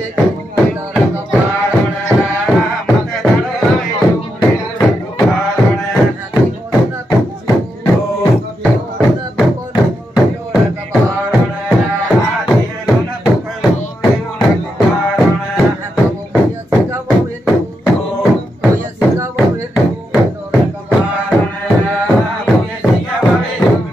de